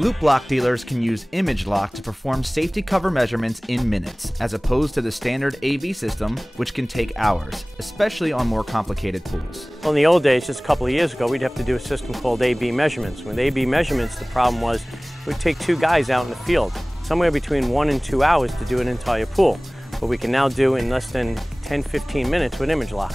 Loop-Loc dealers can use Image-Loc to perform safety cover measurements in minutes, as opposed to the standard AB system, which can take hours, especially on more complicated pools. Well, in the old days, just a couple of years ago, we'd have to do a system called AB measurements. With AB measurements, the problem was it would take two guys out in the field, somewhere between one and two hours to do an entire pool. But we can now do in less than 10, 15 minutes with Image-Loc.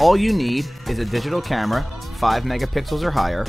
All you need is a digital camera, 5 megapixels or higher,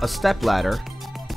a step ladder,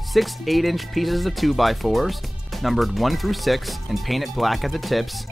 six 8 inch pieces of 2x4s, numbered 1 through 6 and painted black at the tips,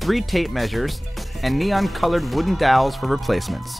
three tape measures, and neon colored wooden dowels for replacements.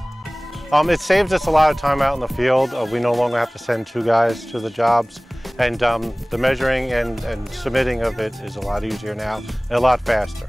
Um, it saves us a lot of time out in the field. Uh, we no longer have to send two guys to the jobs. And um, the measuring and, and submitting of it is a lot easier now and a lot faster.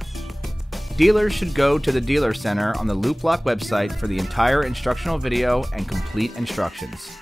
Dealers should go to the Dealer Center on the Loop-Loc website for the entire instructional video and complete instructions.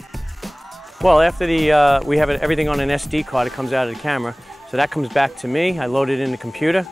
Well, after the, uh, we have everything on an SD card, it comes out of the camera. So that comes back to me, I load it in the computer.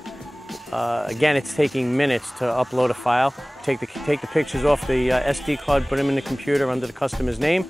Uh, again, it's taking minutes to upload a file. Take the, take the pictures off the uh, SD card, put them in the computer under the customer's name,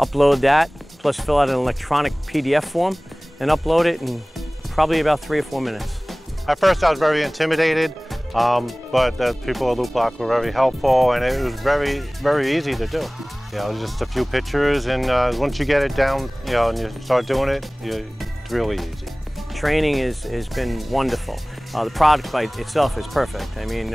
upload that, plus fill out an electronic PDF form, and upload it in probably about three or four minutes. At first I was very intimidated, um, but the people at Loop-Loc were very helpful and it was very, very easy to do. You know, just a few pictures and uh, once you get it down, you know, and you start doing it, you, it's really easy. Training is, has been wonderful. Uh, the product by itself is perfect. I mean,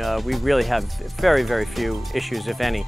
uh, we really have very, very few issues, if any.